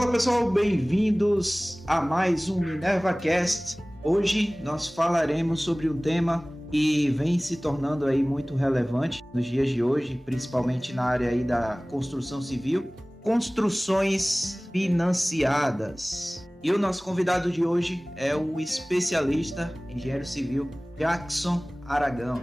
Fala pessoal, bem-vindos a mais um Minerva Cast. Hoje nós falaremos sobre um tema que vem se tornando aí muito relevante nos dias de hoje, principalmente na área aí da construção civil, construções financiadas. E o nosso convidado de hoje é o especialista engenheiro civil Jackson Aragão.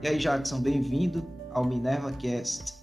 E aí, Jackson, bem-vindo ao Minerva Cast.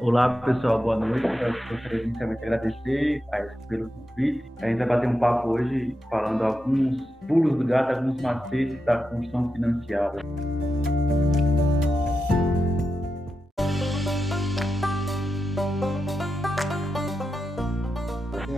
Olá, pessoal, boa noite. Eu gostaria inicialmente de agradecer pelo convite. A gente vai bater um papo hoje falando alguns pulos do gato, alguns macetes da construção financiada.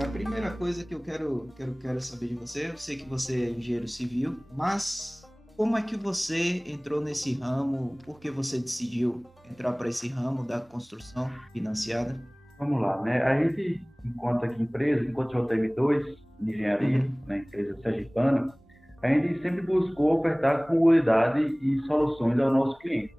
A primeira coisa que eu quero, quero, quero saber de você, eu sei que você é engenheiro civil, mas como é que você entrou nesse ramo? Por que você decidiu entrar para esse ramo da construção financiada? Vamos lá, né? A gente, enquanto aqui empresa, enquanto JTM2, de engenharia, uhum. né, empresa sergipana, a gente sempre buscou ofertar comunidade e soluções ao nosso cliente.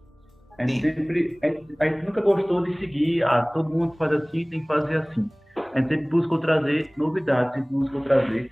A gente, sempre, a gente, a gente nunca gostou de seguir, ah, todo mundo faz assim, tem que fazer assim. A gente sempre buscou trazer novidades, sempre buscou trazer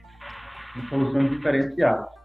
soluções diferenciadas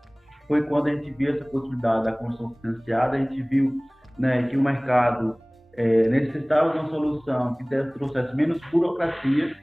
foi quando a gente viu essa possibilidade da construção financiada, a gente viu né, que o mercado é, necessitava de uma solução que trouxesse menos burocracia,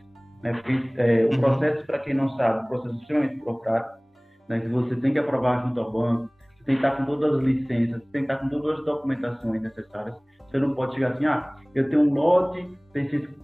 né, porque é, o uhum. processo, para quem não sabe, o processo é extremamente burocrático, né, que você tem que aprovar junto ao banco, você tem que estar com todas as licenças, tem que estar com todas as documentações necessárias. Você não pode chegar assim, ah, eu tenho um lote,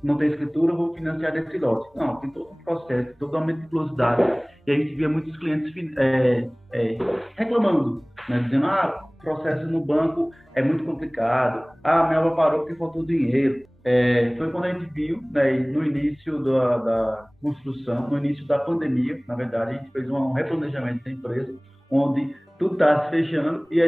não tem escritura, vou financiar desse lote. Não, tem todo um processo, toda uma meticulosidade. E a gente via muitos clientes é, é, reclamando, né, dizendo, ah, processo no banco é muito complicado, ah, minha obra parou porque faltou dinheiro. É, foi quando a gente viu, né, no início da, da, construção, no início da pandemia, na verdade, a gente fez um replanejamento da empresa, onde tudo está se fechando e a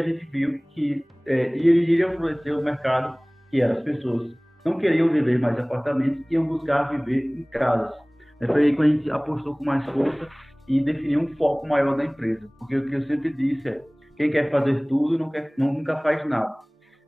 gente viu que é, iria florescer o mercado, que era as pessoas não queriam viver mais em apartamentos, iam buscar viver em casas. É, foi aí que a gente apostou com mais força e definiu um foco maior da empresa. Porque o que eu sempre disse é, quem quer fazer tudo não quer, nunca faz nada.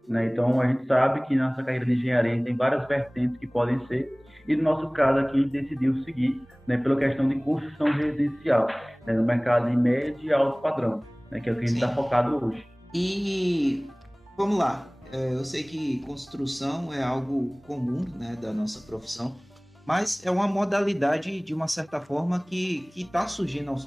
Né? Então, a gente sabe que nossa carreira de engenharia tem várias vertentes que podem ser, e no nosso caso aqui, a gente decidiu seguir né, pela questão de construção residencial, né, no mercado de médio e alto padrão né, que é o que a gente está focado hoje. E vamos lá, é, eu sei que construção é algo comum né, da nossa profissão, mas é uma modalidade de uma certa forma que está surgindo aos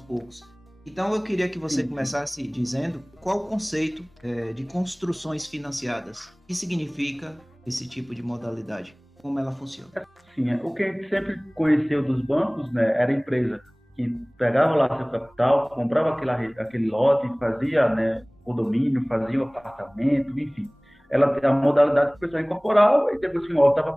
poucos. Então eu queria que você Sim. começasse dizendo qual o conceito é, de construções financiadas. O que significa esse tipo de modalidade? Como ela funciona? Sim, o que a gente sempre conheceu dos bancos né, era empresa que pegava lá seu capital, comprava aquele, aquele lote, fazia né, condomínio, fazia o apartamento, enfim. Ela a modalidade que o pessoal incorporava e depois que o imóvel estava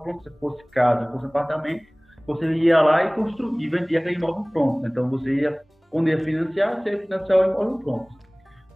pronto, se fosse casa, fosse apartamento, você ia lá e construía, vendia aquele imóvel pronto. Então você ia, quando ia financiar, você ia financiar o imóvel pronto.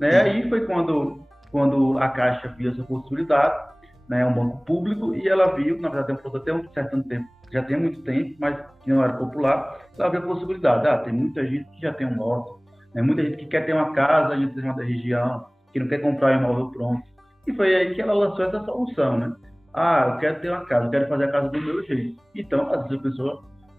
Né? Aí foi quando, quando a Caixa viu essa possibilidade, né, um banco público, e ela viu, na verdade, tem um até um certo tempo, já tem muito tempo, mas que não era popular, ela viu a possibilidade. Ah, tem muita gente que já tem um lote, né, muita gente que quer ter uma casa em determinada região, que não quer comprar um imóvel pronto. E foi aí que ela lançou essa solução, né? Ah, eu quero ter uma casa, eu quero fazer a casa do meu jeito. Então, às vezes a pessoa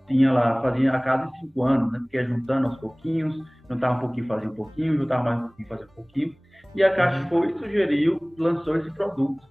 tinha lá, fazia a casa em cinco anos, né? Porque juntando aos pouquinhos, juntava um pouquinho, fazia um pouquinho, juntava mais um pouquinho, fazia um pouquinho. E a Caixa uhum. foi, sugeriu, lançou esse produto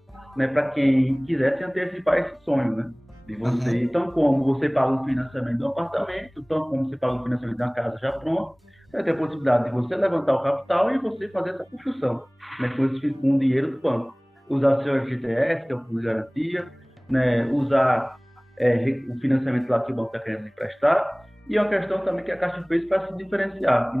né, para quem quisesse antecipar esse sonho, né? De você, uhum. então como você paga o financiamento do apartamento, tão como você paga o financiamento da casa já pronta, você vai ter a possibilidade de você levantar o capital e você fazer essa construção, né, com, esse, com o dinheiro do banco. Usar seu FGTS, que é o fundo de garantia, né, usar é, o financiamento lá que o banco está querendo emprestar, e é uma questão também que a Caixa fez para se diferenciar. Em,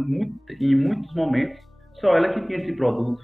muito, em muitos momentos, só ela que tinha esse produto.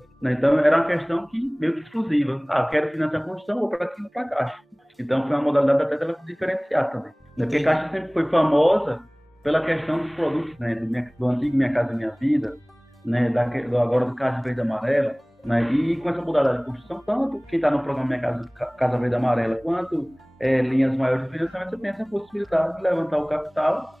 Né? Então, era uma questão que meio que exclusiva. Ah, quero financiar a construção, vou para aqui, vou para a Caixa. Então, foi uma modalidade até dela se diferenciar também. Né? Porque a Caixa sempre foi famosa pela questão dos produtos, né? do, minha, do antigo Minha Casa Minha Vida, né? Da, do, agora do Casa Verde Amarela, né? E com essa modalidade de construção, tanto quem está no programa Minha Casa, Casa Verde Amarela, quanto é, linhas maiores de financiamento, você tem essa possibilidade de levantar o capital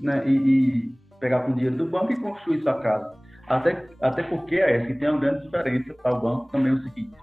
né? e, e pegar com o dinheiro do banco e construir sua casa. Até, até porque é que tem uma grande diferença para o banco também é o seguinte: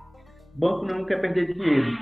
o banco não quer perder dinheiro.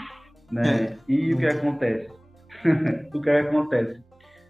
Né? É. E o que acontece? o que acontece?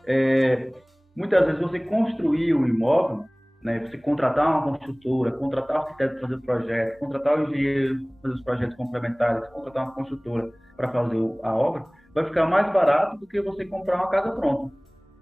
É, muitas vezes você construir o imóvel, né, você contratar uma construtora, contratar o arquiteto para fazer o projeto, contratar o engenheiro para fazer os projetos complementares, contratar uma construtora para fazer a obra, vai ficar mais barato do que você comprar uma casa pronta.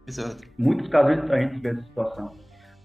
Exato. Muitos casos a gente vê essa situação.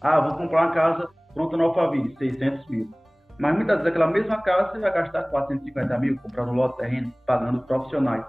Ah, vou comprar uma casa pronta no Alphaville, 600 mil. Mas muitas vezes aquela mesma casa você vai gastar 450 mil comprando lote de terreno, pagando profissionais.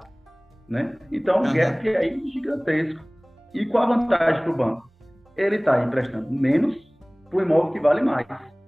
Né? Então, o uhum. gap é aí gigantesco. E qual a vantagem para o banco? Ele está emprestando menos para o imóvel que vale mais.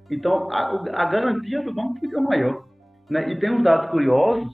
Então, a, a, garantia do banco fica maior. Né? E tem uns dados curiosos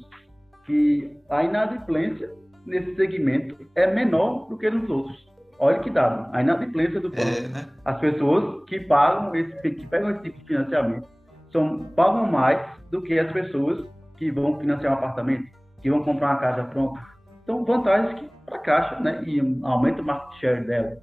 que a inadimplência nesse segmento é menor do que nos outros. Olha que dado, a inadimplência do banco. É, né? As pessoas que pagam esse, que pegam esse tipo de financiamento são, pagam mais do que as pessoas que vão financiar um apartamento, que vão comprar uma casa pronta. Então, vantagens que para a Caixa, né? E aumenta o market share dela.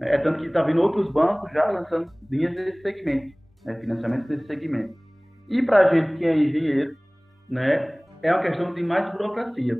É tanto que está vindo outros bancos já lançando linhas desse segmento, né, financiamento desse segmento. E para a gente que é engenheiro, né, é uma questão de mais burocracia.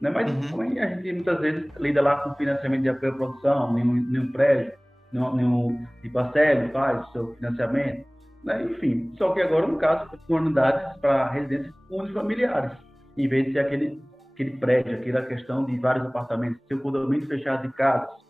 Né? Mas uhum. a gente muitas vezes lida lá com financiamento de apoio à produção, nenhum, nenhum prédio, nenhum, nenhum tipo a faz o seu financiamento. Né? Enfim, só que agora no caso com unidades para residências unifamiliares, em vez de ser aquele, aquele prédio, aquela questão de vários apartamentos, seu condomínio fechado de casas.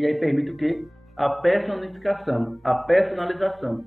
E aí permite o quê? A personificação, a personalização.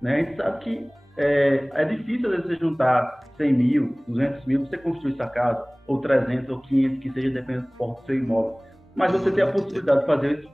Né? A gente sabe que é, é difícil às vezes você juntar 100 mil, 200 mil, você construir essa casa, ou 300 ou 500, que seja dependendo do porte do seu imóvel. Mas você tem a possibilidade de fazer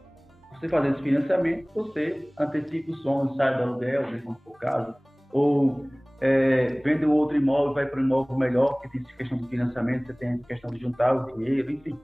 você fazer esse financiamento, você antecipa o sonho, sai do aluguel, se for o caso, ou é, vende o outro imóvel, vai para um imóvel melhor, que tem questão de financiamento, você tem questão de juntar o dinheiro, enfim.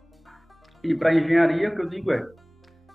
E para engenharia, o que eu digo é,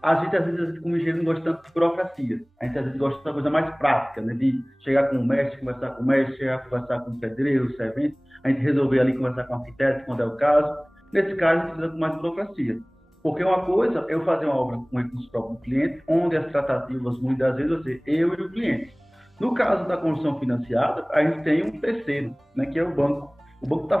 a gente, às vezes, como engenheiro, não gosta tanto de burocracia. A gente, às vezes, gosta de uma coisa mais prática, né? De chegar com o mestre, conversar com o mestre, chegar, conversar com o pedreiro, o servente, a gente resolver ali conversar com o arquiteto, quando é o caso. Nesse caso, a gente precisa com mais burocracia. Porque uma coisa é eu fazer uma obra com recursos próprios do cliente, onde as tratativas, muitas vezes, vão ser eu e o cliente. No caso da construção financiada, a gente tem um terceiro, né, que é o banco. O banco está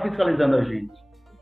fiscalizando a gente.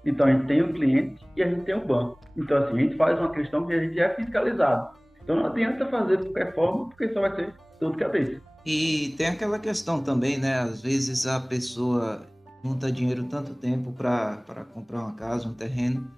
Então, a gente tem o cliente e a gente tem o banco. Então, assim, a gente faz uma questão que a gente é fiscalizado. Então, não adianta fazer de qualquer forma, porque só vai ser tudo cabeça. E tem aquela questão também, né? Às vezes a pessoa junta dinheiro tanto tempo para comprar uma casa, um terreno,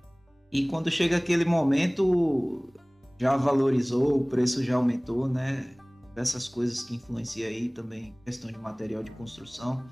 e quando chega aquele momento já valorizou, o preço já aumentou, né? Essas coisas que influenciam aí também, questão de material de construção,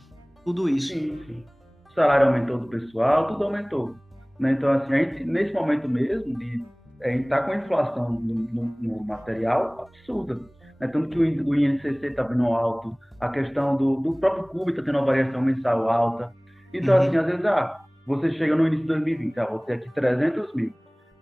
tudo isso. Sim, sim o salário aumentou do pessoal, tudo aumentou. Né? Então, assim, a gente, nesse momento mesmo, de, a gente está com a inflação no, no, no material absurda. Né? Tanto que o, o INCC está vindo alto, a questão do, do próprio CUB está tendo uma variação mensal alta. Então, uhum. assim, às vezes, ah, você chega no início de 2020, ah, vou ter aqui 300 mil.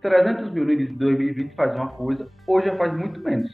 300 mil no início de 2020 faz uma coisa, hoje já faz muito menos.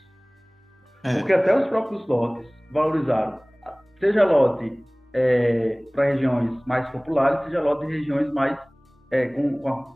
É. Porque até os próprios lotes valorizaram. Seja lote é, para regiões mais populares, seja lote de regiões mais é,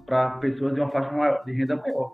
para pessoas de uma faixa maior, de renda maior.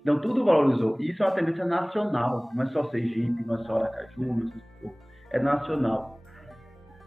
Então, tudo valorizou. Isso é uma tendência nacional, não é só Sergipe, não é só Aracaju, não é, é nacional.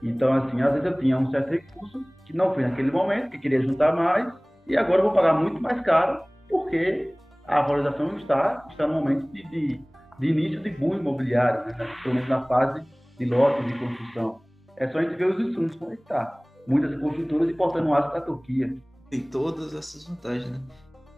Então, assim, às vezes eu tinha um certo recurso que não foi naquele momento, que queria juntar mais, e agora eu vou pagar muito mais caro, porque a valorização está, está no momento de, de, de início de boom imobiliário, né? pelo menos na fase de lote de construção. É só a gente ver os insumos como é está. Muitas construtoras importando aço da Turquia. Tem todas essas vantagens, né?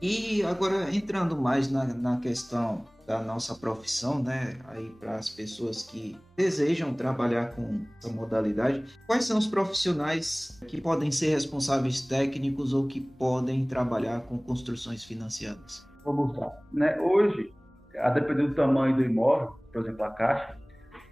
E agora, entrando mais na, na questão da nossa profissão, né? Aí para as pessoas que desejam trabalhar com essa modalidade, quais são os profissionais que podem ser responsáveis técnicos ou que podem trabalhar com construções financiadas? Vamos lá. Né? Hoje, a depender do tamanho do imóvel, por exemplo, a caixa,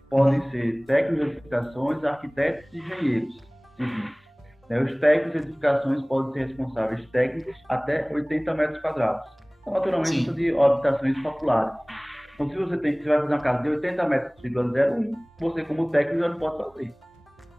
podem ser técnicos de edificações, arquitetos e engenheiros civis. Né, os técnicos de edificações podem ser responsáveis técnicos até 80 metros quadrados. Então, naturalmente, isso de habitações populares. Então, se você, tem, você vai fazer uma casa de 80 metros, 01, você, como técnico, já não pode fazer.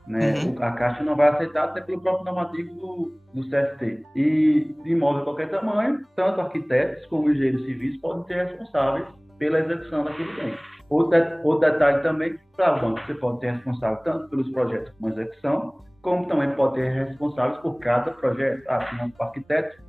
Né? Uhum. A Caixa não vai aceitar até pelo próprio normativo do, do CST. E de imóvel de qualquer tamanho, tanto arquitetos como engenheiros civis podem ser responsáveis pela execução daquele bem. Outro, detalhe também, para o banco, você pode ser responsável tanto pelos projetos como execução, como também pode ser responsável por cada projeto. Ah, se o arquiteto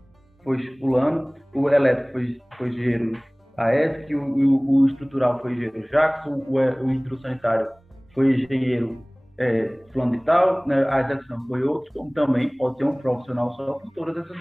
foi fulano, o elétrico foi, foi engenheiro a ESC, o, o, o estrutural foi engenheiro Jackson, o, o hidrossanitário foi engenheiro é, fulano tal, né, a execução foi outro, como também pode ter um profissional só por todas essas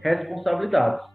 responsabilidades.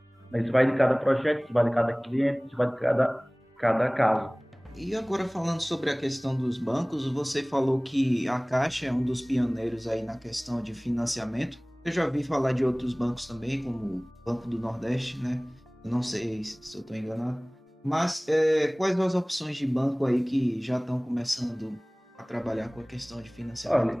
Isso vai de cada projeto, isso vai de cada cliente, isso vai de cada, cada caso. E agora falando sobre a questão dos bancos, você falou que a Caixa é um dos pioneiros aí na questão de financiamento. Eu já vi falar de outros bancos também, como o Banco do Nordeste, né? Não sei se eu estou enganado. Mas é, quais as opções de banco aí que já estão começando a trabalhar com a questão de financiamento? Olha,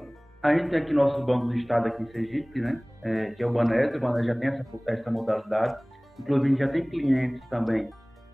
a gente tem aqui nossos bancos do estado aqui em Sergipe, né? É, que é o Banese, o Banese já tem essa, essa modalidade. Inclusive já tem clientes também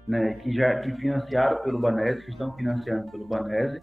né, que já que financiaram pelo Banese, que estão financiando pelo Banese.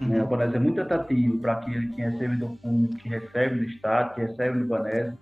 Uhum. Né, o Banese é muito atrativo para aquele que recebe do fundo, que recebe do Estado, que recebe do Banese.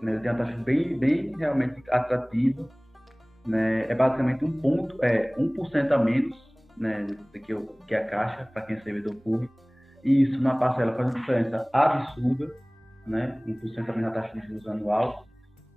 Né, tem uma taxa bem, bem realmente atrativa. Né, é basicamente um ponto, é 1% a menos né, do que, o, que a Caixa, para quem é servidor público. E isso na parcela faz uma diferença absurda, né, 1% a menos na taxa de juros anual.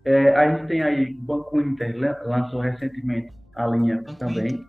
É, a gente tem aí o Banco Inter lançou recentemente a linha Banco também, Inter.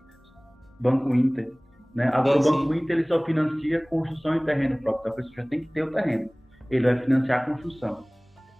Banco Inter. Né? Agora, sim, o Banco sim. Inter ele só financia construção em terreno próprio, então a pessoa já tem que ter o terreno. Ele vai financiar a construção.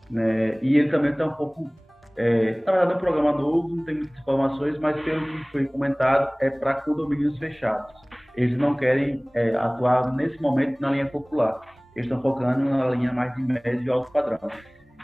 Né? E ele também está um pouco. É, na verdade, é um programa novo, não tem muitas informações, mas pelo que foi comentado, é para condomínios fechados. Eles não querem é, atuar nesse momento na linha popular. Eles estão focando na linha mais de médio e alto padrão.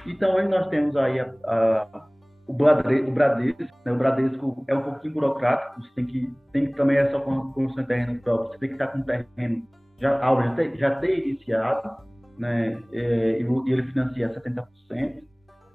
Então, hoje nós temos aí a, a o, Bradesco, o Bradesco, né? o Bradesco é um pouquinho burocrático, você tem que, tem que também só construção de terreno próprio, você tem que estar com terreno, já, já ter, já ter iniciado, né? É, e ele financia 70%,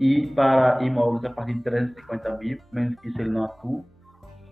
e para imóveis a partir de 350 mil, menos que isso ele não atua.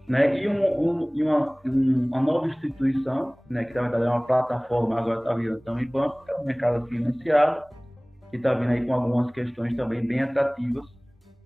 Né? E, um, um, e uma, um, uma, nova instituição, né, que na verdade é uma plataforma, agora está virando também banco, é o mercado financiado, que está vindo aí com algumas questões também bem atrativas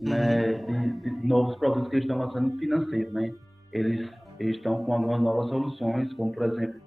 né, de, de, novos produtos que eles estão lançando financeiros, né? Eles, eles estão com algumas novas soluções, como por exemplo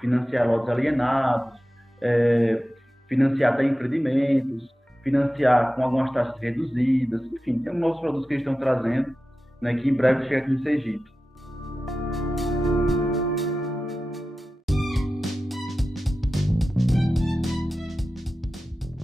financiar lotes alienados, é, financiar até empreendimentos, financiar com algumas taxas reduzidas, enfim, tem novos produtos que eles estão trazendo, né, que em breve chega aqui em Sergipe.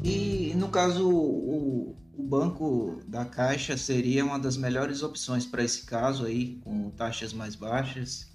E no caso, o, o banco da Caixa seria uma das melhores opções para esse caso aí, com taxas mais baixas?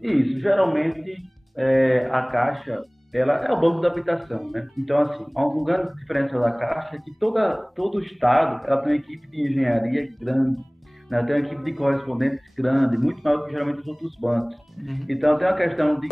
Isso, geralmente é, a Caixa ela é o banco da habitação, né? Então, assim, uma grande diferença da Caixa é que toda, todo o Estado ela tem uma equipe de engenharia grande, né? tem uma equipe de correspondentes grande, muito maior que geralmente os outros bancos. Uhum. Então, tem uma questão de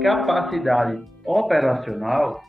capacidade operacional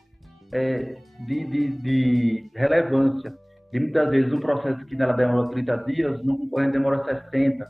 é, de, de, de relevância. E muitas vezes um processo que nela demora 30 dias, no concorrente demora 60.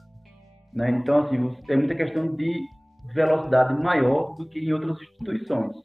Né? Então, assim, tem muita questão de velocidade maior do que em outras instituições.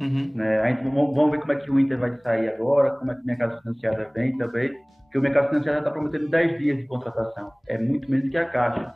Uhum. Né? A gente, vamos ver como é que o Inter vai sair agora, como é que o mercado financiado vem também, porque o mercado financiado está prometendo 10 dias de contratação. É muito menos que a Caixa.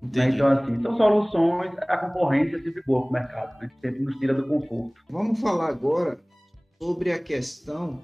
Né? Então, assim, são soluções, a concorrência é sempre boa para o mercado, né? sempre nos tira do conforto. Vamos falar agora sobre a questão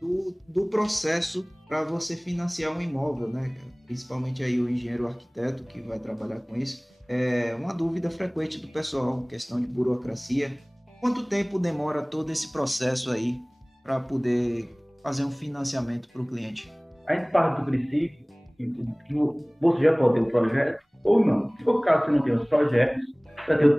do, do processo para você financiar um imóvel, né? Principalmente aí o engenheiro arquiteto que vai trabalhar com isso. É uma dúvida frequente do pessoal, questão de burocracia. Quanto tempo demora todo esse processo aí para poder fazer um financiamento para o cliente? A gente parte do princípio que você já pode ter o projeto ou não. Se for o caso, você não tem os projetos, vai ter o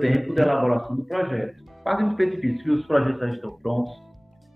tempo de elaboração do projeto. Partimos do princípio que os projetos já estão prontos,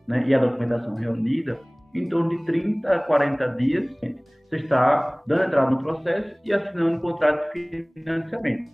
né, e a documentação reunida, em torno de 30 a 40 dias, você está dando entrada no processo e assinando um contrato de financiamento.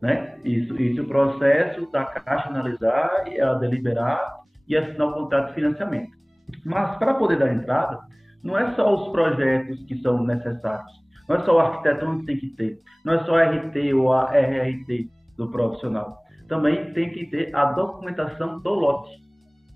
Né? Isso, isso é o processo da Caixa analisar, e ela deliberar e assinar o contrato de financiamento. Mas para poder dar entrada, não é só os projetos que são necessários, não é só o arquiteto que tem que ter, não é só a RT ou a RRT do profissional. Também tem que ter a documentação do lote.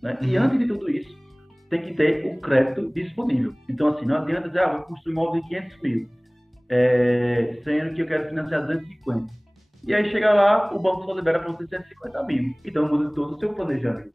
Né? Uhum. E antes de tudo isso, tem que ter o crédito disponível. Então, assim, não adianta dizer, ah, vou construir um imóvel de 500 mil, é, sendo que eu quero financiar 250. E aí chega lá, o banco só libera para você 150 mil. Então, muda todo o seu planejamento.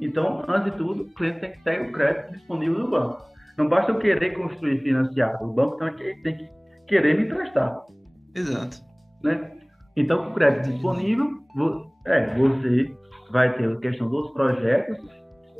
Então, antes de tudo, o cliente tem que ter o crédito disponível no banco. Não basta eu querer construir financiado. O banco tem que querer me emprestar. Exato. Né? Então, com o crédito disponível, é, você vai ter a questão dos projetos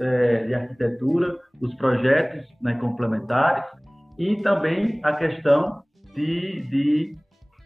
é, de arquitetura, os projetos né, complementares e também a questão de, de,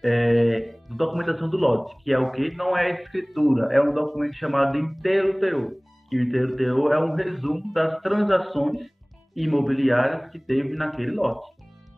é, documentação do lote, que é o que não é escritura, é um documento chamado inteiro teor. Que o inteiro teor é um resumo das transações imobiliárias que teve naquele lote,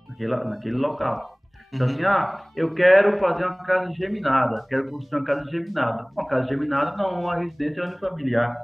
naquele, naquele local. Então, uhum. assim, ah, eu quero fazer uma casa geminada, quero construir uma casa geminada. Uma casa geminada não é uma residência unifamiliar,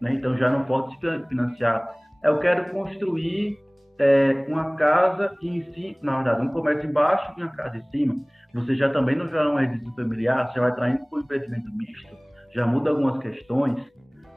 né? então já não pode se financiar. Eu quero construir é, uma casa em cima, na verdade, um comércio embaixo e uma casa em cima. Você já também não já é uma residência familiar, você vai traindo para o empreendimento misto. Já muda algumas questões.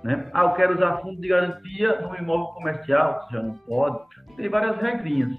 Né? Ah, eu quero usar fundo de garantia no imóvel comercial, você já não pode. Tem várias regrinhas.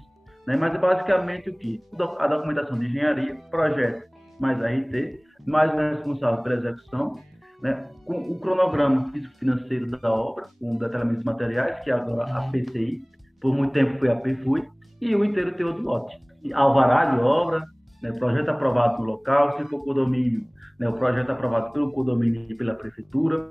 Né? Mas é basicamente o que? A documentação de engenharia, projeto mais RT, mais responsável pela execução, né? com o cronograma físico-financeiro da obra, com detalhamentos materiais, que é agora a PCI, por muito tempo foi a PFUI, e o inteiro teor do lote. E alvará de obra, né? projeto aprovado no local, se for condomínio, né? o projeto aprovado pelo condomínio e pela prefeitura,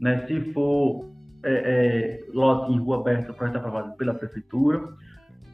né? se for é, é, lote em rua aberta, o projeto aprovado pela prefeitura,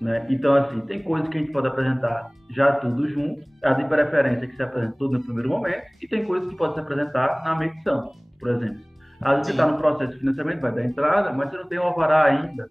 né? Então, assim, tem coisas que a gente pode apresentar já tudo junto, a de preferência que se apresenta tudo no primeiro momento, e tem coisas que pode se apresentar na medição, por exemplo. Às vezes você está no processo de financiamento, vai dar entrada, mas você não tem o alvará ainda.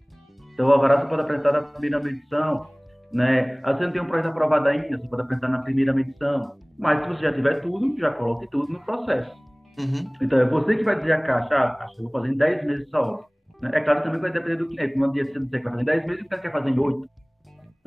Então, o alvará você pode apresentar na primeira medição, né? Às vezes você não tem um projeto aprovado ainda, você pode apresentar na primeira medição. Mas se você já tiver tudo, já coloque tudo no processo. Uhum. Então, é você que vai dizer a caixa, ah, caixa, eu vou fazer em 10 meses essa obra. Né? É claro que também vai depender do cliente. Não adianta você dizer que vai fazer em 10 meses e o cliente quer fazer em 8.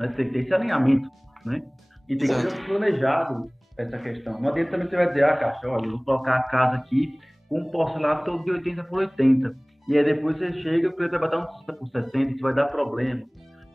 Né? Você tem que ter esse alinhamento. Né? E tem que ser planejado essa questão. Não adianta também você vai dizer, ah, Caixa, olha, eu vou colocar a casa aqui com um porcelanato todo de 80 por 80. E aí depois você chega, o cliente vai botar um 60 por 60, isso vai dar problema.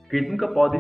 Porque gente nunca pode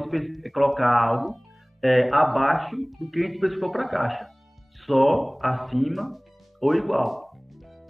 colocar algo é, abaixo do que a gente especificou para a caixa. Só acima ou igual.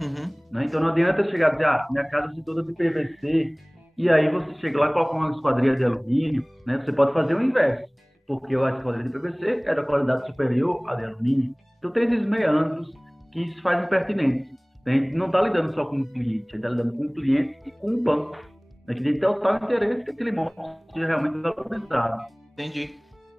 Uhum. Né? Então não adianta chegar e dizer, ah, minha casa é toda de PVC, e aí você chega lá e coloca uma esquadrilha de alumínio, né? Você pode fazer o inverso, porque a esquadrilha de PVC é da qualidade superior à de alumínio. Então tem esses meandros que isso faz impertinente. A gente não está lidando só com o cliente, a gente está lidando com o cliente e com o banco. Tem que ter o tal interesse que aquele imóvel seja realmente valorizado. Entendi.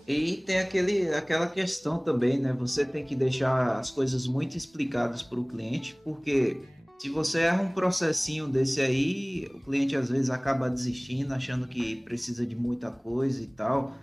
E tem aquele, aquela questão também, né? Você tem que deixar as coisas muito explicadas para o cliente, porque se você erra um processinho desse aí, o cliente às vezes acaba desistindo, achando que precisa de muita coisa e tal.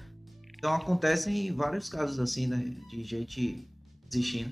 Então acontecem vários casos assim, né? De gente desistindo.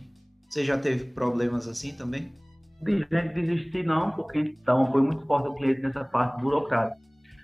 Você já teve problemas assim também? De gente desistir não, porque então foi muito forte o cliente nessa parte burocrática.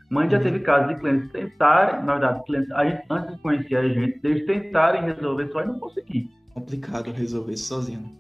Mas já teve casos de clientes tentarem, na verdade, clientes, a gente, antes de conhecer a gente, eles tentarem resolver só e não conseguir. Complicado resolver sozinho.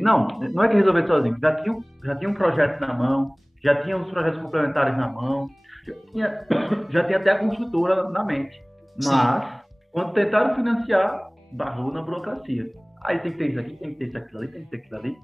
não, não é que resolver sozinho. Já tinha, já tinha um projeto na mão, já tinha os projetos complementares na mão, já tinha, já tinha até a construtora na mente. Mas, Sim. quando tentaram financiar, barrou na burocracia. Aí tem que ter isso aqui, tem que ter isso aquilo ali, tem que ter aquilo ali.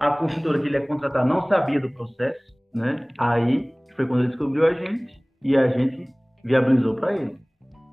A construtora que ele ia contratar não sabia do processo né? Aí foi quando ele descobriu a gente e a gente viabilizou para ele.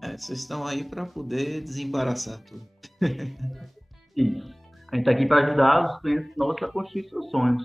É, vocês estão aí para poder desembaraçar tudo. Isso. A gente está aqui para ajudar os clientes nossos a construir seus sonhos.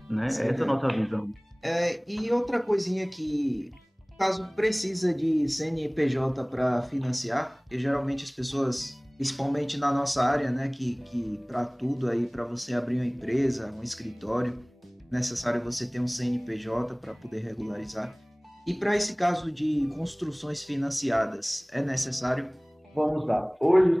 Né? Essa é a nossa visão. É, e outra coisinha que, caso precisa de CNPJ para financiar, e geralmente as pessoas, principalmente na nossa área, né, que, que para tudo aí, para você abrir uma empresa, um escritório, necessário você ter um CNPJ para poder regularizar. E para esse caso de construções financiadas, é necessário? Vamos lá. Hoje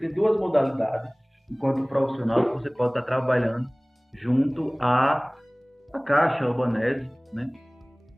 tem duas modalidades. Enquanto profissional, você pode estar trabalhando junto à, à Caixa Urbanese, né?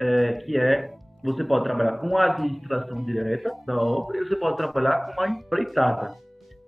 É, que é você pode trabalhar com a administração direta da obra e você pode trabalhar com uma empreitada,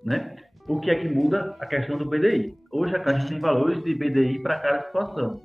né? O que é que muda a questão do BDI? Hoje a Caixa tem valores de BDI para cada situação.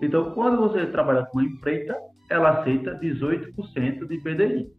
Então, quando você trabalha com uma empreita, ela aceita 18% de PDI.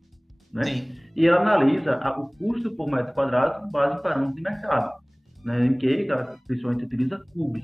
Né? Sim. E ela analisa a, o custo por metro quadrado com base em parâmetros de mercado, né? em que principalmente utiliza CUB.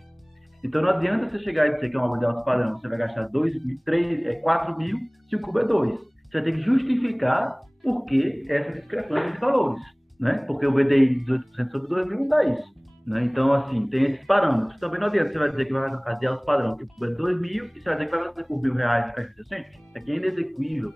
Então não adianta você chegar e dizer que é uma alto padrão, você vai gastar 2 mil, 3, é, 4 mil se o cubo é 2. Você vai ter que justificar por que essa discrepância de valores. Né? Porque o BDI de 18% sobre 2 mil não dá isso. Né? Então, assim, tem esses parâmetros. Também não adianta você vai dizer que vai fazer os padrão, que é 2 mil, e você vai dizer que vai fazer por mil reais para Isso aqui é inexequível.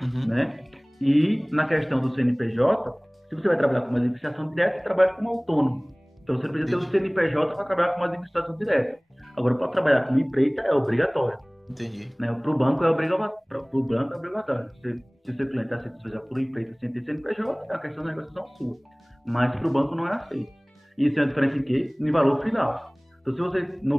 Uhum. Né? E na questão do CNPJ, se você vai trabalhar com uma administração direta, você trabalha como autônomo. Então você precisa Entendi. ter o CNPJ para trabalhar com uma administração direta. Agora, para trabalhar como empreita é obrigatório. Entendi. Né? Para o banco é obrigatório. Para o banco é obrigatório. Se, se o seu cliente aceita fazer por empreita sem ter CNPJ, é a questão da negociação sua. Mas para o banco não é aceito. Isso é a diferença em quê? No valor final. Então, se você, no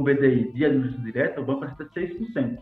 BDI de administração direta, o banco aceita 6%.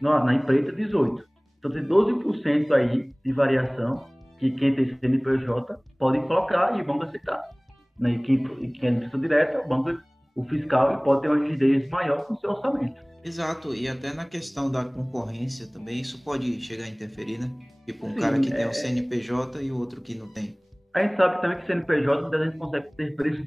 Na, na empreita, 18%. Então, tem 12% aí de variação que quem tem CNPJ pode colocar e o banco aceitar. Né? E quem, quem é administração direta, o banco, o fiscal, ele pode ter uma rigidez maior com o seu orçamento. Exato, e até na questão da concorrência também, isso pode chegar a interferir, né? Tipo, um Sim, cara que é... tem um CNPJ e o outro que não tem. A gente sabe também que CNPJ muitas vezes consegue ter preços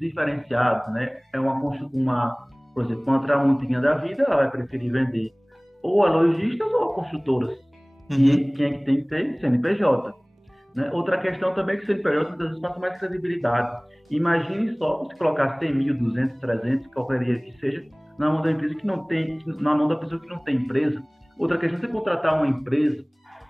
diferenciados, né? É uma, uma por exemplo, uma tramontinha da vida, ela vai preferir vender ou a lojistas ou a construtoras. Uhum. E quem é que tem que ter? CNPJ. Né? Outra questão também é que o CNPJ muitas vezes passa mais credibilidade. Imagine só você colocar 100 mil, 200, 300, qualquer dia que seja, na mão da empresa que não tem, na mão da pessoa que não tem empresa. Outra questão é você contratar uma empresa.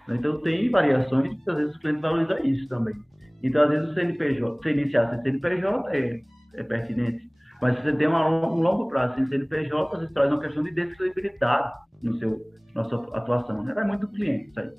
Né? Então tem variações, muitas vezes o cliente valoriza isso também. Então, às vezes, o CNPJ, você iniciar sem CNPJ é, é pertinente. Mas se você tem uma, um longo prazo sem CNPJ, às vezes traz uma questão de descredibilidade no seu, na sua atuação. Né? Vai muito do cliente isso aí.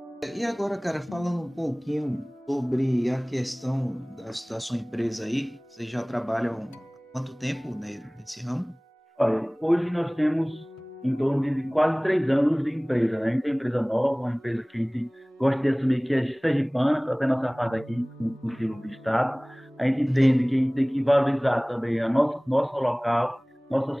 E agora, cara, falando um pouquinho sobre a questão da, da sua empresa aí, vocês já trabalham há quanto tempo né, nesse ramo? Olha, hoje nós temos em torno de quase três anos de empresa. Né? A gente tem empresa nova, uma empresa que a gente gosta de assumir que é sergipana, está até nossa parte aqui motivo do Estado. A gente entende que a gente tem que valorizar também a nosso, nosso local, nossas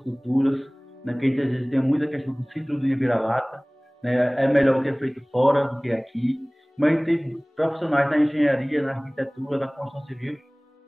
culturas, né? porque a gente às vezes tem muita questão do ciclo de vira-lata, né? é melhor o que é feito fora do que aqui, mas tem profissionais na engenharia, na arquitetura, na construção civil,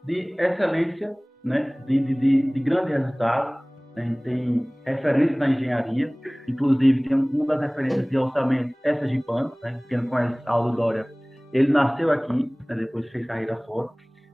de excelência, né? de, de, de, de grande resultado, gente tem referência na engenharia, inclusive tem uma das referências de orçamento, essa de PAN, né, quem não conhece Aldo Dória, ele nasceu aqui, né, depois fez carreira fora.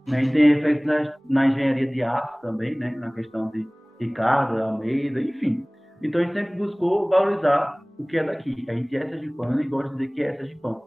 Né, e tem referência na, na, engenharia de aço também, né, na questão de Ricardo, Almeida, enfim. Então a gente sempre buscou valorizar o que é daqui. A gente é essa de PAN e gosta de dizer que é essa de PAN.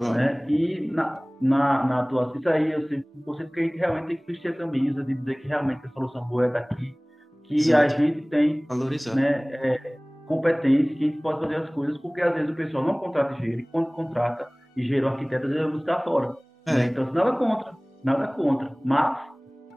Né? E na, na, na atuação, isso aí eu sempre, sempre que a gente realmente tem que vestir a camisa de dizer que realmente a solução boa é daqui, que Exato. a gente tem né, é, competência, que a gente pode fazer as coisas, porque às vezes o pessoal não contrata engenheiro, e quando contrata engenheiro arquiteto, às vezes vai buscar fora. É. Né? Então, nada contra, nada contra, mas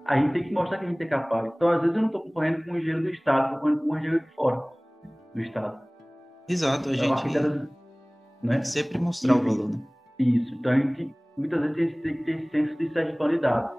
a gente tem que mostrar que a gente é capaz. Então, às vezes eu não estou concorrendo com um engenheiro do Estado, estou concorrendo com um engenheiro de fora do Estado. Exato, a então, gente né? sempre mostrar o valor. Né? Isso, então a gente muitas vezes tem que ter senso de sergipalidade.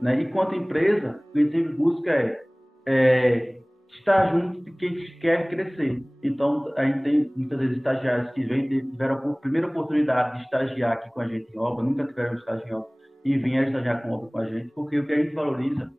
Né? E quanto empresa, o que a gente sempre busca é é, estar junto de quem quer crescer. Então, a gente tem muitas vezes estagiários que vêm, tiveram a primeira oportunidade de estagiar aqui com a gente em obra, nunca tiveram estágio em obra, e vieram estagiar com obra com a gente, porque o que a gente valoriza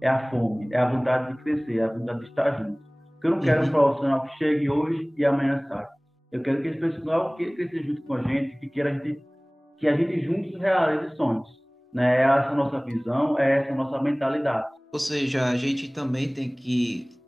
é a fome, é a vontade de crescer, é a vontade de estar junto. Eu não quero um uhum. profissional que chegue hoje e amanhã saia. Eu quero que esse profissional queira crescer junto com a gente, que queira a gente, que a gente juntos realize sonhos. Né? É essa a nossa visão, é essa a nossa mentalidade. Ou seja, a gente também tem que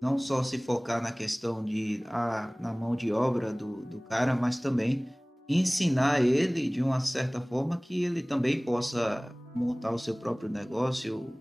não só se focar na questão de ah, na mão de obra do, do cara, mas também ensinar ele de uma certa forma que ele também possa montar o seu próprio negócio,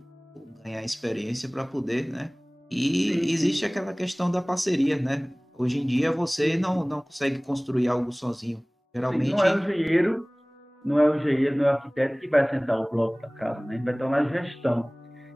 ganhar experiência para poder, né? E existe aquela questão da parceria, né? Hoje em dia você não, não consegue construir algo sozinho. Geralmente. Não é o engenheiro, não é o engenheiro, não é o arquiteto que vai sentar o bloco da casa, né? Ele vai estar na gestão.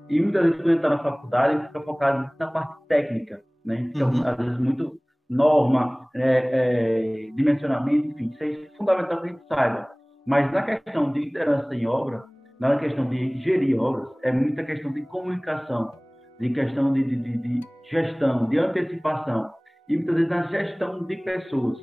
E muitas vezes, quando está na faculdade, gente fica focado na parte técnica, né? Fica, uhum. às vezes, muito norma, é, é, dimensionamento, enfim, isso é fundamental que a gente saiba. Mas na questão de liderança em obra, na questão de gerir obras, é muita questão de comunicação, de questão de, de, de gestão, de antecipação, e muitas vezes na gestão de pessoas,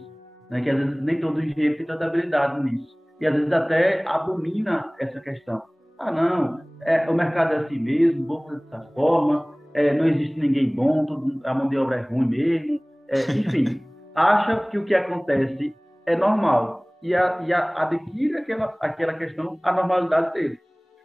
né? que às vezes nem todo engenheiro tem tanta habilidade nisso, e às vezes até abomina essa questão. Ah, não, é, o mercado é assim mesmo, vou fazer dessa forma, é, não existe ninguém bom, tudo, a mão de obra é ruim mesmo, é, enfim, acha que o que acontece é normal e, a, e a, adquire aquela, aquela questão, a normalidade dele.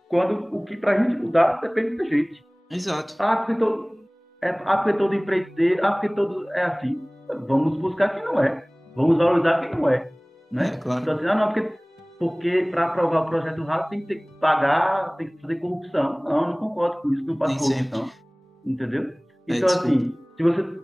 Quando o que para a gente mudar depende da gente. Exato. Ah, porque todo, é, ah, porque todo empreiteiro, ah, porque todo é assim. Vamos buscar quem não é. Vamos valorizar quem não é. Né? É, claro. Então, assim, ah, não, porque, porque para aprovar o projeto raso tem que ter que pagar, tem que fazer corrupção. Não, não concordo com isso, não faço corrupção. Sempre. Entendeu? É, então, é, assim, se você.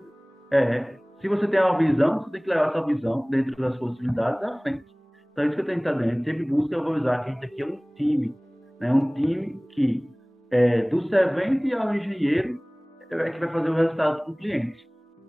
É, se você tem uma visão, você tem que levar essa visão dentro das possibilidades à frente. Então, é isso que eu tenho que estar dentro. Sempre busca valorizar que a gente aqui é um time. Né? Um time que, é, do servente ao engenheiro, é que vai fazer o resultado para o cliente.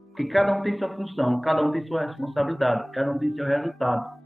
Porque cada um tem sua função, cada um tem sua responsabilidade, cada um tem seu resultado.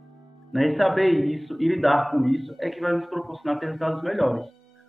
Né? E saber isso e lidar com isso é que vai nos proporcionar ter resultados melhores.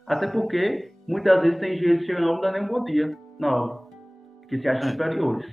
Até porque, muitas vezes, tem engenheiros que chegam na aula e não dá nem um bom dia na aula, que se acham é. superiores.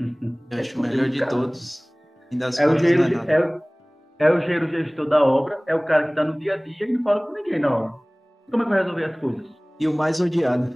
Eu acho o melhor de todos. É o, engenheiro, é, é o engenheiro gestor da obra, é o cara que está no dia a dia e não fala com ninguém na obra. Como é que vai resolver as coisas? E o mais odiado.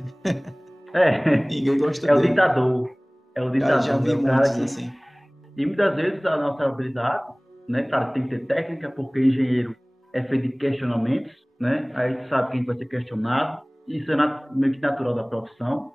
É. Ninguém gosta É dele. o ditador. É o ditador. já vi é muitos que... assim. E muitas vezes a nossa habilidade, né, claro, tem que ter técnica, porque engenheiro é feito de questionamentos, né? Aí a gente sabe que a gente vai ser questionado. Isso é meio que natural da profissão.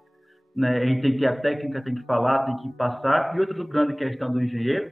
Né? A gente tem que ter a técnica, tem que falar, tem que passar. E outra grande questão do engenheiro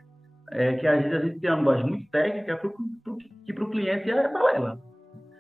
é que às vezes a gente tem uma linguagem muito técnica pro, pro, que para o cliente é balela.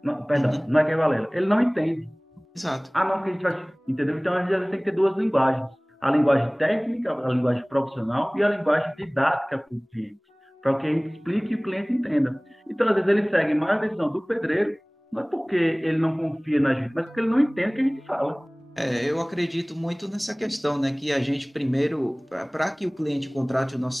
Não, perdão, não é que é balela. Ele não entende. Exato. Ah, não, que a gente vai. Entendeu? Então, às vezes, tem que ter duas linguagens: a linguagem técnica, a linguagem profissional e a linguagem didática para o cliente, para que a gente explique e o cliente entenda. Então, às vezes, ele segue mais a decisão do pedreiro, não é porque ele não confia na gente, mas porque ele não entende o que a gente fala. É, eu acredito muito nessa questão, né? Que a gente primeiro, para que o cliente contrate o nosso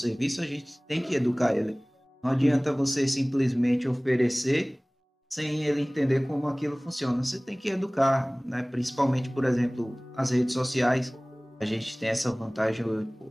serviço, a gente tem que educar ele. Não adianta você simplesmente oferecer sem ele entender como aquilo funciona. Você tem que educar, né? principalmente, por exemplo, as redes sociais. A gente tem essa vantagem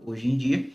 hoje em dia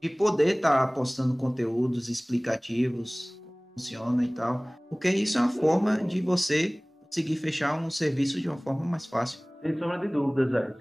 de poder estar tá postando conteúdos explicativos, como funciona e tal, porque isso é uma forma de você conseguir fechar um serviço de uma forma mais fácil. Sem sombra de dúvidas, Zé.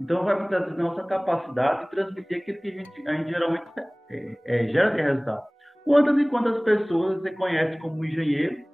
Então, vai muitas vezes nossa capacidade de transmitir aquilo que a gente, a gente geralmente é, é, gera de resultado. Quantas e quantas pessoas você conhece como engenheiro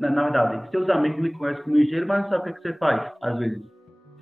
na, na verdade, seus amigos lhe conhecem como engenheiro, mas não sabe o que, você faz, às vezes.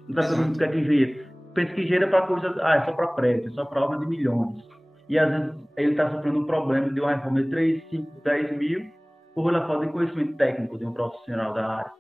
Não sabe o que é, que é engenheiro. Pensa que engenheiro é para coisa, ah, é só para prédio, é só para obra de milhões. E às vezes ele está sofrendo um problema de uma reforma de 3, 5, 10 mil, por lá falta de conhecimento técnico de um profissional da área.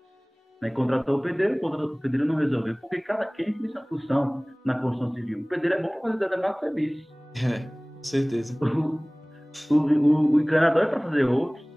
Né? Contratou o pedreiro, contratou o pedreiro não resolveu. Porque cada quem tem sua função na construção civil. O pedreiro é bom para fazer determinado serviço. É, com certeza. O, o, o, o encanador é para fazer outros.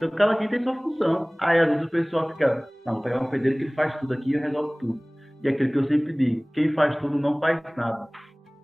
Então, cada quem tem sua função. Aí, às vezes, o pessoal fica, não, vou pegar um pedreiro que ele faz tudo aqui e resolve tudo. E é aquilo que eu sempre digo, quem faz tudo não faz nada.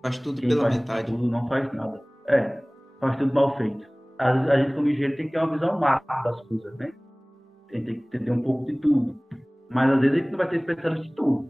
Faz tudo quem pela faz metade. tudo não faz nada. É, faz tudo mal feito. A, a gente, como engenheiro, tem que ter uma visão macro das coisas, né? Tem, tem que entender um pouco de tudo. Mas, às vezes, a gente não vai ser especialista em tudo.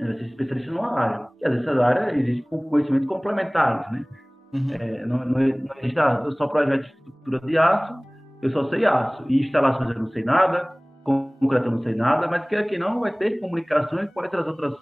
A gente vai ser especialista numa área. E, às vezes, essa área existe com conhecimentos complementares, né? Uhum. É, não, não, não existe, ah, eu só projeto de estrutura de aço, eu só sei aço. E instalações eu não sei nada, concreto eu não sei nada, mas que aqui não vai ter comunicações com essas outras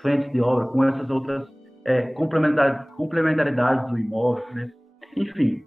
frentes de obra, com essas outras é, complementaridades, do imóvel, né? Enfim.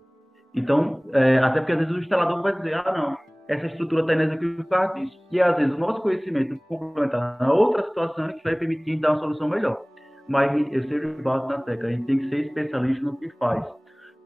Então, é, até porque às vezes o instalador vai dizer, ah, não, essa estrutura está inexequível por causa disso. E às vezes o nosso conhecimento complementar na outra situação é que vai permitir dar uma solução melhor. Mas eu sempre bato na tecla, a gente tem que ser especialista no que faz.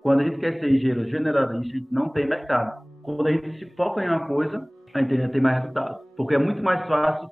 Quando a gente quer ser engenheiro generalista, a gente não tem mercado quando a gente se foca em uma coisa, a gente tem mais resultado. Porque é muito mais fácil,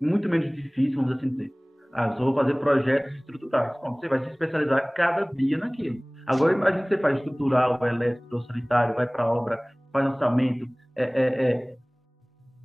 muito menos difícil, vamos assim dizer. Ah, só vou fazer projetos estruturais. Bom, você vai se especializar cada dia naquilo. Agora, imagine que você faz estrutural, elétrico, sanitário, vai para obra, faz orçamento, é, é, é,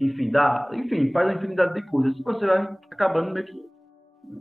enfim, dá, enfim, faz uma infinidade de coisas. E você vai acabando meio que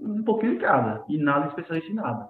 um pouquinho de cada, e nada especialista em nada.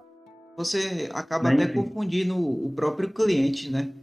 Você acaba né? até enfim. confundindo o próprio cliente, né?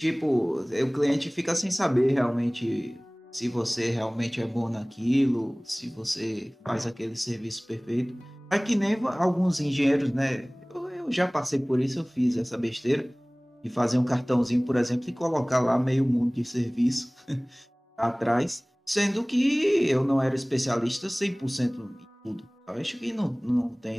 Tipo, o cliente fica sem saber realmente se você realmente é bom naquilo, se você faz aquele serviço perfeito. É que nem alguns engenheiros, né? Eu, eu já passei por isso, eu fiz essa besteira de fazer um cartãozinho, por exemplo, e colocar lá meio mundo de serviço atrás, sendo que eu não era especialista 100% em tudo. Eu acho que não, não tem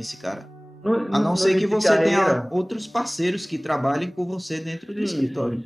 esse cara. A não, ser que você tenha outros parceiros que trabalhem com você dentro do escritório.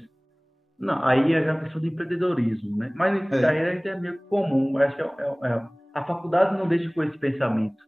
Não, aí é já questão de empreendedorismo, né? Mas é. aí a gente é meio comum. Acho que é, é, é, a faculdade não deixa com esse pensamento.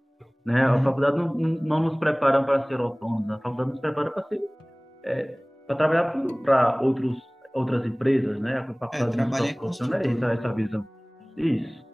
Né? A uhum. faculdade não, não, nos prepara para ser autônomos, a faculdade nos prepara para ser é, para trabalhar para outros outras empresas, né? A faculdade é, nos proporciona essa, essa visão. Isso,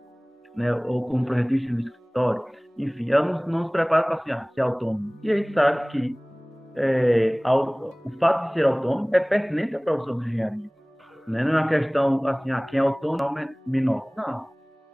né? Ou como projetista no escritório, enfim, ela não, não nos prepara para assim, ah, ser autônomo. E a gente sabe que é, o fato de ser autônomo é pertinente à profissão de engenharia. Né? Não é uma questão assim, ah, quem é autônomo é menor. Não,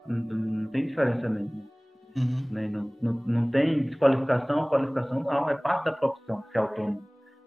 não, não tem diferença nenhuma. Uhum. Né? Não, não, não tem desqualificação, qualificação, não, é parte da profissão ser autônomo.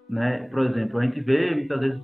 Né? Por exemplo, a gente vê muitas vezes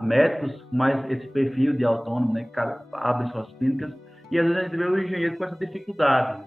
médicos mais esse perfil de autônomo, né, que abrem suas clínicas, e às vezes a gente vê o engenheiro com essa dificuldade.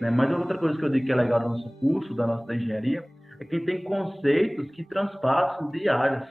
Né? Mas outra coisa que eu digo que é legal do nosso curso, da nossa da engenharia, é que tem conceitos que transpassam de áreas.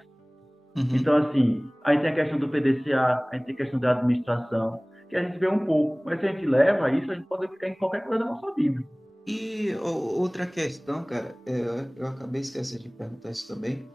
Uhum. Então, assim, a gente tem a questão do PDCA, a gente tem a questão da administração, que a gente vê um pouco. Mas se a gente leva isso, a gente pode ficar em qualquer coisa da nossa vida. E outra questão, cara, é, eu acabei esquecendo de perguntar isso também,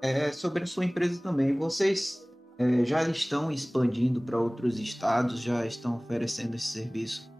é sobre a sua empresa também. Vocês é, já estão expandindo para outros estados, já estão oferecendo esse serviço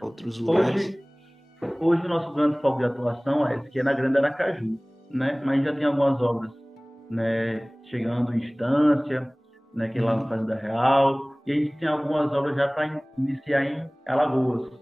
a outros lugares? Hoje, hoje o nosso grande foco de atuação é esse que é na Grande Aracaju, né? Mas já tem algumas obras, né? Chegando em Instância, né? Que é lá no uhum. Fazenda Real, e a gente tem algumas obras já para iniciar em Alagoas,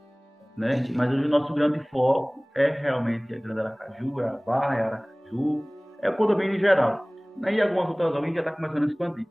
né? Entendi. Mas hoje o nosso grande foco é realmente a Grande Aracaju, é a Barra, é a Aracaju, é o condomínio em geral. E algumas outras obras a gente já está começando a expandir.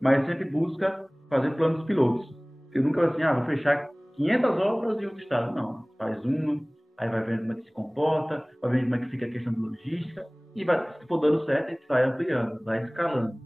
Mas sempre busca fazer planos pilotos. Eu nunca assim, ah, vou fechar 500 obras em outro estado. Não, faz uma, aí vai vendo como é que se comporta, vai vendo como é que fica a questão de logística, e vai, se for dando certo, a gente vai ampliando, vai escalando.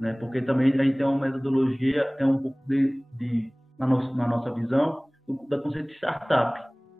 Né? Porque também a gente tem uma metodologia, tem um pouco de, de na, nossa, na nossa visão, da conceito de startup,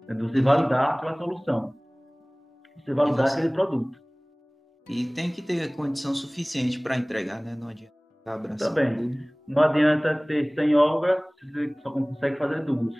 né? de você validar aquela solução, você validar você... aquele produto. E tem que ter condição suficiente para entregar, né? Não adianta abraçar. Também. Não adianta ter 100 obras se você só consegue fazer duas.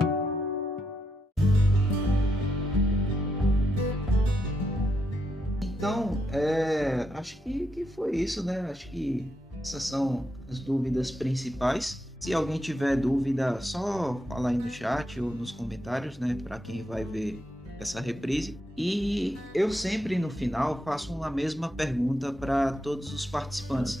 Então, é, acho que, que foi isso, né? Acho que essas são as dúvidas principais. Se alguém tiver dúvida, só falar aí no chat ou nos comentários, né? Para quem vai ver essa reprise. E eu sempre no final faço a mesma pergunta para todos os participantes.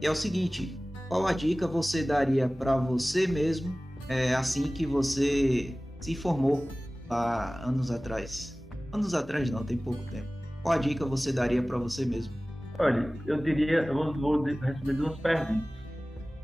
E é o seguinte: qual a dica você daria para você mesmo é, assim que você se formou há anos atrás? Anos atrás não, tem pouco tempo. Qual dica você daria para você mesmo? Olha, eu diria, eu vou, vou responder duas perguntas.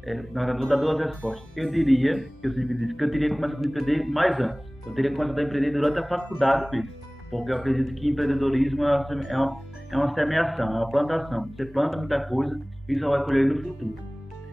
É, na verdade, vou dar duas respostas. Eu diria, eu sempre disse, que eu teria começado a empreender mais antes eu teria começado a empreender durante a faculdade mesmo, porque eu acredito que empreendedorismo é uma, é uma, é uma semeação, é uma plantação. Você planta muita coisa e só vai colher no futuro.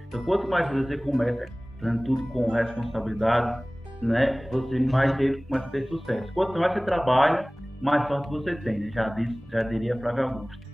Então, quanto mais você começa fazendo tudo com responsabilidade, né, você mais cedo começa a ter sucesso. Quanto mais você trabalha, mais sorte você tem, né? já, disse, já diria Flávio Augusto.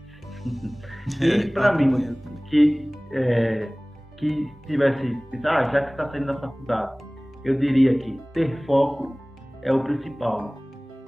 e para mim, que, é, que tivesse, ah, já que está saindo da faculdade, eu diria que ter foco é o principal.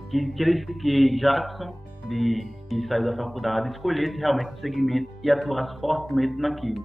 Que, que, ele, que Jackson, de, que saiu da faculdade, escolhesse realmente o segmento e atuasse fortemente naquilo.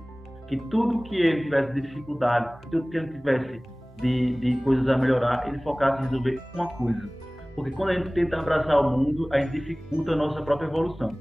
Que tudo que ele tivesse de dificuldade, tudo que ele tivesse de, de coisas a melhorar, ele focasse em resolver uma coisa. Porque quando a gente tenta abraçar o mundo, a gente dificulta a nossa própria evolução,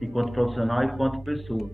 enquanto profissional e enquanto pessoa.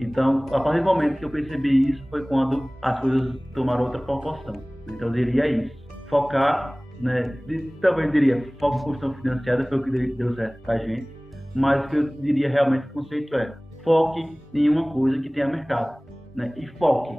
Então, a partir do momento que eu percebi isso, foi quando as coisas tomaram outra proporção. Então, eu diria isso. Focar né? Também diria, foco em construção financiada foi o que deu certo para a gente, mas o que eu diria realmente o conceito é foque em uma coisa que tenha mercado, né? E foque.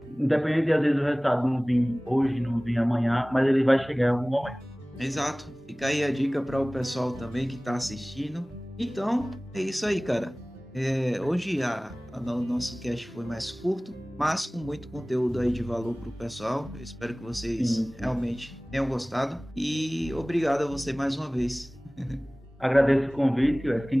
Independente de às vezes o resultado não vir hoje, não vir amanhã, mas ele vai chegar em algum momento. Exato. Fica aí a dica para o pessoal também que está assistindo. Então, é isso aí, cara. É, hoje a, a, o nosso cast foi mais curto, mas com muito conteúdo aí de valor para o pessoal. Eu espero que vocês Sim. realmente tenham gostado e obrigado a você mais uma vez. Agradeço o convite. Quem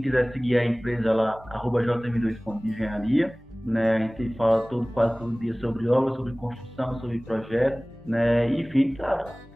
quiser seguir a empresa lá, jm2.engenharia. Né, a gente fala todo, quase todo dia sobre obra, sobre construção, sobre projeto. Né, enfim, se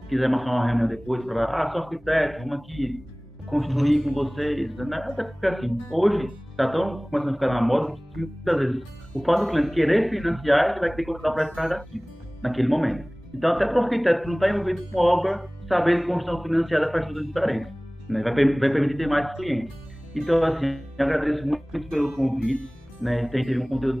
quiser marcar uma reunião depois para, ah, sou arquiteto, vamos aqui construir com vocês. Né? Até porque assim, hoje está tão começando a ficar na moda que muitas vezes o fato do cliente querer financiar, ele vai ter que contratar para esse daqui, naquele momento. Então, até para o arquiteto que não está envolvido com obra, saber que construção financiada faz toda a diferença. Né? Vai, vai permitir ter mais clientes. Então, assim, agradeço muito, muito pelo convite. Né? Tem, teve um conteúdo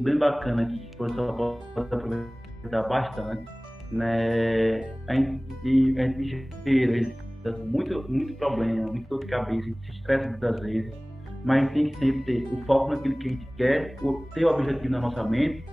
bem bacana aqui que o professor pode aproveitar bastante. Né? A gente, a gente muito, muito problema, muito dor de cabeça, a gente se estressa muitas vezes, mas a gente tem que sempre ter o foco naquilo que a gente quer, ter o objetivo na nossa mente,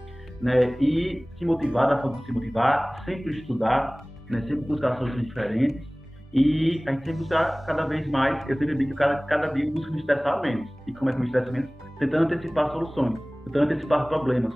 né? E se motivar, da forma de se motivar, sempre estudar, né? Sempre buscar soluções diferentes e a gente sempre buscar cada vez mais, eu sempre digo que cada, cada dia eu busco me estressar menos. E como é que me estressa menos? Tentando antecipar soluções, tentando antecipar problemas,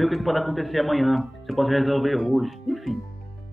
ver o que pode acontecer amanhã, você pode resolver hoje, enfim.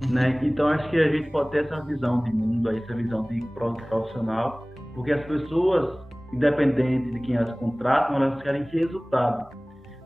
Uhum. Né? Então acho que a gente pode ter essa visão de mundo, essa visão de profissional, porque as pessoas, independente de quem as contratam, elas querem resultado.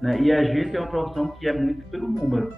Né? E a gente é uma profissão que é muito pelo número.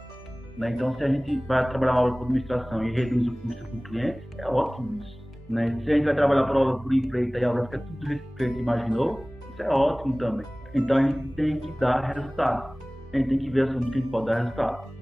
Né? Então, se a gente vai trabalhar uma obra por administração e reduz o custo para o cliente, é ótimo isso. Né? Se a gente vai trabalhar por obra por empreita e a obra fica tudo do jeito que o cliente imaginou, isso é ótimo também. Então, a gente tem que dar resultado. A gente tem que ver a solução que a gente pode dar resultado.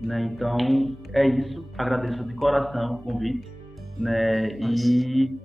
Né? Então, é isso. Agradeço de coração o convite. Né? E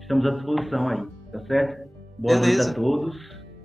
estamos à disposição aí, tá certo? Boa Beleza. noite a todos.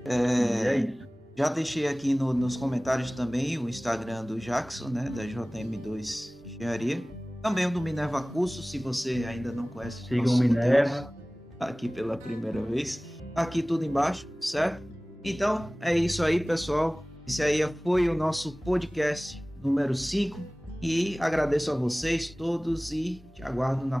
É... é isso. Já deixei aqui no, nos comentários também o Instagram do Jackson, né? Da JM2 Engenharia. Também o do Minerva Curso, se você ainda não conhece. Sigam o Minerva. Aqui pela primeira vez. Aqui tudo embaixo, certo? Então, é isso aí, pessoal. Esse aí foi o nosso podcast número 5. E agradeço a vocês todos e te aguardo na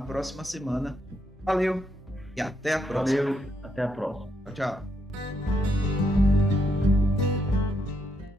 próxima semana. Valeu e até a próxima. Valeu, até a próxima. Tchau, tchau.